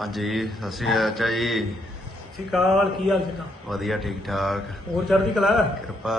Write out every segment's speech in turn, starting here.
ਹਾਂਜੀ ਸਤਿ ਸ਼੍ਰੀ ਅਕਾਲ ਚਾਚਾ ਜੀ। ਸਿਕਾਲ ਕੀ ਹਾਲ ਜਨਾ ਵਧੀਆ ਠੀਕ ਠਾਕ। ਹੋਰ ਚੜ੍ਹਦੀ ਕਲਾ? ਕਿਰਪਾ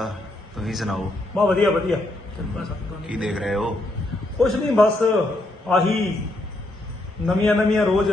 ਤੁਸੀਂ ਸੁਣਾਓ? ਬਾ ਵਧੀਆ ਵਧੀਆ। ਕਿਰਪਾ ਸਤਿਗੁਰੂ ਦੀ। ਕੀ ਦੇਖ ਰਹੇ ਹੋ? ਕੁਛ ਨਹੀਂ ਬਸ ਆਹੀ ਨਵੀਆਂ ਨਵੀਆਂ ਰੋਜ਼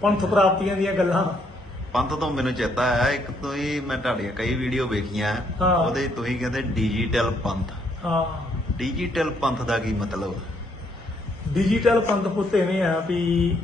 ਪੰਥ ਪ੍ਰਾਪਤੀਆਂ ਦੀਆਂ ਗੱਲਾਂ। ਪੰਥ ਤੋਂ ਮੈਨੂੰ ਚੇਤਾ ਆਇਆ ਇੱਕ ਤੋਂ ਹੀ ਮੈਂ ਤੁਹਾਡੀਆਂ ਕਈ ਵੀਡੀਓ ਵੇਖੀਆਂ। ਹਾਂ। ਉਹਦੇ 'ਚ ਤੁਸੀਂ ਕਹਿੰਦੇ ਡਿਜੀਟਲ ਪੰਥ। ਹਾਂ। ਡਿਜੀਟਲ ਪੰਥ ਦਾ ਕੀ ਮਤਲਬ? ਡਿਜੀਟਲ ਪੰਥ ਪੁੱਤ ਐਵੇਂ ਆ ਵੀ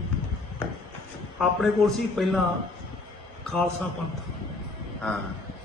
ਆਪਣੇ ਕੋਲ ਸੀ ਪਹਿਲਾਂ ਖਾਲਸਾ ਪੰਥ। ਹਾਂ।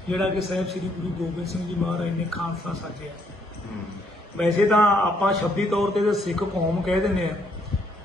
ਜਿਹੜਾ ਕਿ ਸਾਹਿਬ ਸ੍ਰੀ ਗੁਰੂ ਗੋਬਿੰਦ ਸਿੰਘ ਜੀ ਮਹਾਰਾਜ ਨੇ ਖਾਲਸਾ ਸਾਜਿਆ। ਹੂੰ, ਵੈਸੇ ਤਾਂ ਆਪਾਂ ਸ਼ਬਦੀ ਤੌਰ ਤੇ ਤਾਂ ਸਿੱਖ ਕੌਮ ਕਹਿ ਦਿੰਦੇ ਆ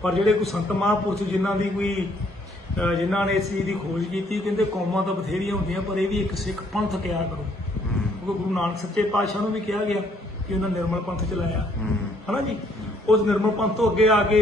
ਪਰ ਜਿਹੜੇ ਕੋਈ ਸੰਤ ਮਹਾਂਪੁਰਸ਼ ਜਿਨ੍ਹਾਂ ਦੀ ਕੋਈ ਜਿਨ੍ਹਾਂ ਨੇ ਇਸ ਚੀਜ਼ ਦੀ ਖੋਜ ਕੀਤੀ ਕਹਿੰਦੇ ਕੌਮਾਂ ਤਾਂ ਬਥੇਰੀਆਂ ਹੁੰਦੀਆਂ ਪਰ ਇਹ ਵੀ ਇੱਕ ਸਿੱਖ ਪੰਥ ਤਿਆਰ ਕਰੋ। ਹੂੰ, ਕਿਉਂਕਿ ਗੁਰੂ ਨਾਨਕ ਸੱਚੇ ਪਾਤਸ਼ਾਹ ਨੂੰ ਵੀ ਕਿਹਾ ਗਿਆ ਕਿ ਉਹਨਾਂ ਨਿਰਮਲ ਪੰਥ ਚਲਾਇਆ। ਹੂੰ, ਹਨਾ ਜੀ? ਉਸ ਨਿਰਮਲ ਪੰਥ ਤੋਂ ਅੱਗੇ ਆ ਕੇ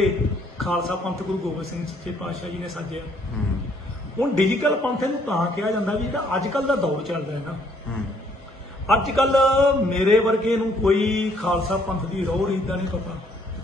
ਖਾਲਸਾ ਪੰਥ ਗੁਰੂ ਗੋਬਿੰਦ ਸਿੰਘ ਸੱਚੇ ਪਾਤਸ਼ਾਹ ਜੀ ਨੇ ਸਾਜਿਆ। ਹੂੰ, ਹੁਣ ਡਿਜੀਟਲ ਪੰਥ ਇਹਨੂੰ ਤਾਂ ਕਿਹਾ ਜਾਂਦਾ ਵੀ ਜਿਹੜਾ ਅੱਜ ਕੱਲ ਦਾ ਦੌਰ ਚੱਲਦਾ ਹੈ ਨਾ। ਹੂੰ, ਅੱਜ ਕੱਲ ਮੇਰੇ ਵਰਗੇ ਨੂੰ ਕੋਈ ਖਾਲਸਾ ਪੰਥ ਦੀ ਰੋਹ ਰੀਤ ਦਾ ਨਹੀਂ ਪਤਾ।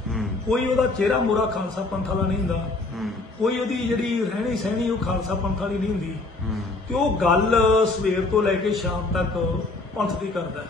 ਹੂੰ, ਕੋਈ ਉਹਦਾ ਚਿਹਰਾ ਮੋਰਾ ਖਾਲਸਾ ਪੰਥ ਵਾਲਾ ਨਹੀਂ ਹੁੰਦਾ। ਹੂੰ, ਕੋਈ ਉਹਦੀ ਜਿਹੜੀ ਰਹਿਣੀ ਸਹਿਣੀ ਉਹ ਖਾਲਸਾ ਪੰਥ ਵਾਲੀ ਨਹੀਂ ਹੁੰਦੀ। ਹੂੰ, ਤੇ ਉਹ ਗੱਲ ਸਵੇਰ ਤੋਂ ਲੈ ਕੇ ਸ਼ਾਮ ਤੱਕ ਪੰਥ ਦੀ ਕਰਦਾ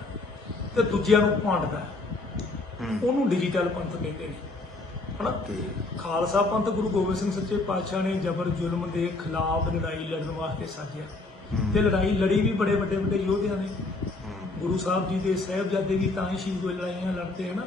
ਤੇ ਦੂਜਿਆਂ ਨੂੰ ਭਾਂਡਦਾ ਉਹਨੂੰ ਡਿਜੀਟਲ ਪੰਥ ਕਹਿੰਦੇ ਨੇ। ਹਨਾ? ਤੇ ਖਾਲਸਾ ਪੰਥ ਗੁਰੂ ਗੋਬਿੰਦ ਸਿੰਘ ਸੱਚੇ ਪਾਤਸ਼ਾਹ ਨੇ ਜ਼ਬਰ ਜ਼ੁਲਮ ਦੇ ਖਿਲਾਫ ਲੜਾਈ ਲੜਨ ਵਾਸਤੇ ਸਾਜਿਆ। ਤੇ ਲੜਾਈ ਲੜੀ ਵੀ ਬੜੇ ਵੱਡੇ ਵੱਡੇ ਯੋਧਿਆਂ ਨੇ। ਗੁਰੂ ਸਾਹਿਬ ਜੀ ਦੇ ਸਾਹਿਬਜ਼ਾਦੇ ਵੀ ਤਾਂ ਹੀ ਸ਼ਹੀਦ ਹੋਏ ਲੜਾਈਆਂ ਲੜਦੇ ਹਨ।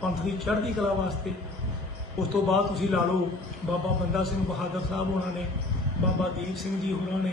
ਪੰਥ ਦੀ ਚੜ੍ਹਦੀ ਕਲਾ ਵਾਸਤੇ। ਉਸ ਤੋਂ ਬਾਅਦ ਤੁਸੀਂ ਲਾ ਲਓ ਬਾਬਾ ਬੰਦਾ ਸਿੰਘ ਬਹਾਦਰ ਸਾਹਿਬ ਹੋਣਾ ਨੇ ਬਾਬਾ ਦੀਪ ਸਿੰਘ ਜੀ ਹੋਣਾ ਨੇ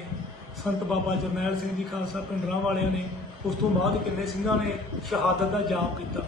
ਸੰਤ ਬਾਬਾ ਜਰਨੈਲ ਸਿੰਘ ਜੀ ਖਾਲਸਾ ਪਿੰਡਰਾਂ ਵਾਲਿਆਂ ਨੇ ਉਸ ਤੋਂ ਬਾਅਦ ਕਿੰਨੇ ਸਿੰਘਾਂ ਨੇ ਸ਼ਹਾਦਤ ਦਾ ਜਾਪ ਕੀਤਾ।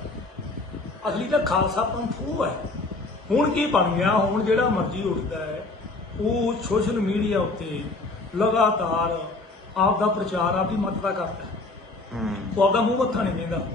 ਅਸਲੀ ਤਾਂ ਖਾਲਸਾ ਪੰਥ ਉਹ ਹੈ। ਹੁਣ ਕੀ ਬਣ ਗਿਆ? ਹੁਣ ਜਿਹੜਾ ਮਰਜ਼ੀ ਉੱਠਦਾ ਹੈ ਉਹ ਸੋਸ਼ਲ ਮੀਡੀਆ ਉੱਤੇ ਲਗਾਤਾਰ ਆਪ ਦਾ ਪ੍ਰਚਾਰ ਮੱਤ ਦਾ ਕਰਦਾ ਹੈ। ਉਹ ਆਪਦਾ ਮੂੰਹ ਮੱਥਾ ਨਹੀਂ ਵੇਂਦਾ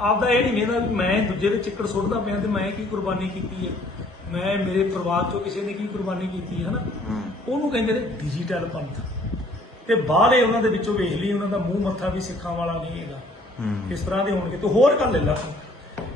ਆਪਦਾ ਇਹ ਨਹੀਂ ਵੇਂਦਾ ਵੀ ਮੈਂ ਦੂਜੇ ਦੇ ਚਿੱਕੜ ਸੁੱਟਦਾ ਪਿਆ ਤੇ ਮੈਂ ਕੀ ਕੁਰਬਾਨੀ ਕੀਤੀ ਹੈ? ਮੈਂ ਮੇਰੇ ਪਰਿਵਾਰ ਚੋਂ ਕਿਸੇ ਨੇ ਕੀ ਕੁਰਬਾਨੀ ਕੀਤੀ ਹੈ ਨਾ ਉਹਨੂੰ ਕਹਿੰਦੇ ਨੇ ਡਿਜੀਟਲ ਪੰਥ। ਤੇ ਬਾਹਰੇ ਉਹਨਾਂ ਦੇ ਵਿੱਚੋਂ ਵੇਖ ਲਈ ਉਹਨਾਂ ਦਾ ਮੂੰਹ ਮੱਥਾ ਵੀ ਸਿੱਖਾਂ ਵਾਲਾ ਨਹੀਂ ਹੈਗਾ। ਇਸ ਤਰ੍ਹਾਂ ਦੇ ਹੋਣਗੇ। ਤੇ ਹੋਰ ਗੱਲ ਲੈ ਲਾ।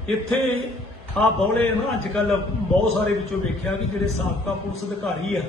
ਇੱਥੇ ਆ ਬੌਲੇ ਨਾ ਅੱਜ ਕੱਲ ਬਹੁਤ ਸਾਰੇ ਵਿੱਚੋਂ ਵੇਖਿਆ ਕਿ ਜਿਹੜੇ ਸਾਬਕਾ ਪੁਲਿਸ ਅਧਿਕਾਰੀ ਆ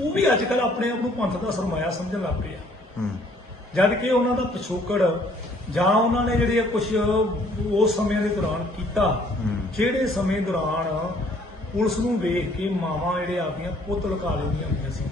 ਉਹ ਵੀ ਅੱਜ ਕੱਲ ਆਪਣੇ ਆਪ ਨੂੰ ਪੰਥ ਦਾ ਸਰਮਾਇਆ ਸਮਝਣ ਲੱਗ ਪਏ ਆ। ਜਦ ਕਿ ਉਹਨਾਂ ਦਾ ਪਿਛੋਕੜ ਜਾਂ ਉਹਨਾਂ ਨੇ ਜਿਹੜੇ ਕੁਝ ਉਸ ਸਮੇਂ ਦੇ ਦੌਰਾਨ ਕੀਤਾ। ਜਿਹੜੇ ਸਮੇਂ ਦੌਰਾਨ ਪੁਲਿਸ ਨੂੰ ਵੇਖ ਕੇ ਮਾਵਾਂ ਜਿਹੜੇ ਆਪਦੀਆਂ ਪੁੱਤ ਲੁਕਾ ਲੈਂਦੀਆਂ ਹੁੰਦੀਆਂ ਸੀ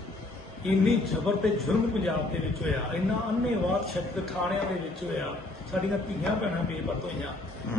ਇੰਨੀ ਜ਼ਬਰ ਤੇ ਜ਼ੁਲਮ ਪੰਜਾਬ ਦੇ ਵਿੱਚ ਹੋਇਆ ਇੰਨਾ ਅੰਨੇਵਾਹ ਸ਼ਕਤ ਥਾਣਿਆਂ ਦੇ ਵਿੱਚ ਹੋਇਆ ਸਾਡੀਆਂ ਧੀਆਂ ਭੈਣਾਂ ਬੇਪਤ ਹੋਈਆਂ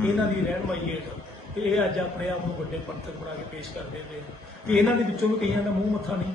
ਇਹਨਾਂ ਦੀ ਰਹਿਨਮਾਈ ਹੇਠ ਤੇ ਇਹ ਅੱਜ ਆਪਣੇ ਆਪ ਨੂੰ ਵੱਡੇ ਪੰਥਕ ਬਣਾ ਕੇ ਪੇਸ਼ ਕਰਦੇ ਪਏ ਤੇ ਇਹਨਾਂ ਦੇ ਵਿੱਚੋਂ ਵੀ ਕਈਆਂ ਦਾ ਮੂੰਹ ਮੱਥਾ ਨਹੀਂ।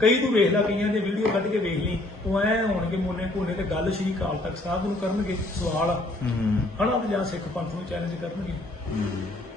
ਕਈ ਤੂੰ ਵੇਖ ਲੈ ਕਈਆਂ ਦੇ ਵੀਡੀਓ ਕੱਢ ਕੇ ਵੇਖ ਲਈ। ਉਹ ਐ ਹੋਣਗੇ ਮੋਨੇ ਕੋਨੇ ਤੇ ਗੱਲ ਸ਼੍ਰੀ ਕਾਲ ਤੱਕ ਸਾਹਿਬ ਨੂੰ ਕਰਨਗੇ ਸਵਾਲ। ਹੂੰ, ਹਨਾ ਤੇ ਜਾਂ ਸਿੱਖ ਪੰਥ ਨੂੰ ਚੈਲੰਜ ਕਰਨਗੇ।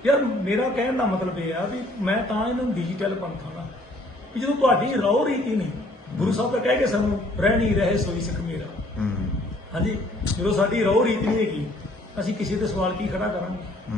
ਯਾਰ ਮੇਰਾ ਕਹਿਣ ਦਾ ਮਤਲਬ ਇਹ ਆ ਵੀ ਮੈਂ ਤਾਂ ਇਹਨਾਂ ਨੂੰ ਡਿਜੀਟਲ ਪੰਥ ਨਾ। ਵੀ ਜਦੋਂ ਤੁਹਾਡੀ ਰੌ ਰੀਤੀ ਨਹੀਂ ਗੁਰੂ ਸਾਹਿਬ ਤਾਂ ਕਹਿ ਕੇ ਸਾਨੂੰ ਰਹਿਣੀ ਰਹੇ ਸੋਈ ਸਿੱਖ ਮੇਰਾ। ਹਾਂਜੀ ਜਦੋਂ ਸਾਡੀ ਰੌ ਰੀਤ ਨਹੀਂ ਹੈਗੀ ਅਸੀਂ ਕਿਸੇ ਤੇ ਸਵਾਲ ਕੀ ਖੜਾ ਕਰਾਂਗੇ?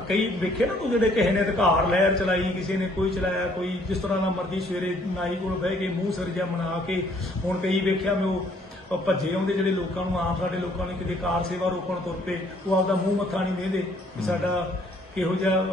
ਕਈ ਵੇਖੇ ਨਾ ਤੂੰ ਜਿਹੜੇ ਕਿਸੇ ਨੇ ਅਧਿਕਾਰ ਲਹਿਰ ਚਲਾਈ ਕਿਸੇ ਨੇ ਕੋਈ ਚਲਾਇਆ ਕੋਈ ਜਿਸ ਤਰ੍ਹਾਂ ਦਾ ਮਰਜ਼ੀ ਸਵੇਰੇ ਨਾਈ ਕੋਲ ਬਹਿ ਕੇ ਮੂੰਹ ਸਿਰ ਜਿਹਾ ਬਣਾ ਕੇ ਹੁਣ ਕਈ ਵੇਖਿਆ ਮੈਂ ਉਹ ਭੱਜੇ ਆਉਂਦੇ ਜਿਹੜੇ ਲੋਕਾਂ ਨੂੰ ਆਮ ਸਾਡੇ ਲੋਕਾਂ ਨੇ ਕਿਤੇ ਕਾਰ ਸੇਵਾ ਰੋਕਣ ਤੁਰ ਪਏ ਉਹ ਆਪਦਾ ਮੂੰਹ ਮੱਥਾ ਨਹੀਂ ਦੇਦੇ ਸਾਡਾ ਕਿਹੋ ਜਿਹਾ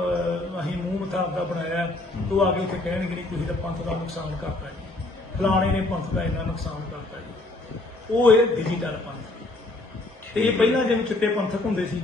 ਅਸੀਂ ਮੂੰਹ ਮੱਥਾ ਆਪਦਾ ਬਣਾਇਆ ਤੇ ਉਹ ਆ ਕੇ ਉੱਥੇ ਕਹਿਣਗੇ ਨਹੀਂ ਤੁਸੀਂ ਤਾਂ ਪੰਥ ਦਾ ਨੁਕਸਾਨ ਕਰਤਾ ਜੀ। ਫਲਾਣੇ ਨੇ ਪੰਥ ਦਾ ਇੰਨਾ ਨੁਕਸਾਨ ਕਰਤਾ ਜੀ। ਉਹ ਇਹ ਡਿਜੀਟਲ ਪੰਥ। ਤੇ ਇਹ ਪਹਿਲਾਂ ਜਿਵੇਂ ਚਿੱਟੇ ਪੰਥਕ ਹੁੰਦੇ ਸੀ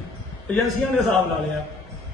ਏਜੰਸੀਆਂ ਨੇ ਹਿਸਾਬ ਲਾ ਲਿਆ।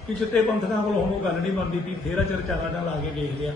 ਕਿ ਚਿੱਟੇ ਪੰਥਕਾਂ ਕੋਲ ਹੁਣ ਉਹ ਗੱਲ ਨਹੀਂ ਬਣਦੀ ਵੀ ਫੇਰਾ ਚਿਰ ਚਾਰਾ ਨਾਲ ਲਾ ਕੇ ਵੇਖ ਲਿਆ।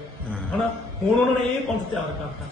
ਹਨਾ? ਹੁਣ ਉਹਨਾਂ ਨੇ ਇਹ ਪੰਥ ਤਿਆਰ ਕਰਤਾ।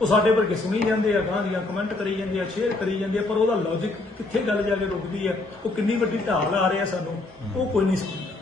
ਉਹ ਸਾਡੇ ਵਰਗੇ ਸੁਣੀ ਜਾਂਦੇ ਆ ਗਾਂ ਦੀਆਂ ਕਮੈਂਟ ਕਰੀ ਜਾਂਦੇ ਆ ਸ਼ੇਅਰ ਕਰੀ ਜਾਂਦੇ ਆ ਪਰ ਉਹਦਾ ਲੌਜੀਕ ਕਿੱਥੇ ਗੱਲ ਜਾ ਕੇ ਰੁਕਦੀ ਆ? ਉਹ ਕਿੰਨੀ ਵੱਡੀ ਢਾਲ ਆ ਰਹੀ ਆ ਸਾਨੂੰ ਉਹ ਕੋਈ ਨਹੀਂ ਸਮਝਦਾ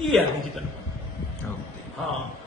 ਇਹ ਹੈ ਡਿਜੀਟਲ। ਹਾਂ।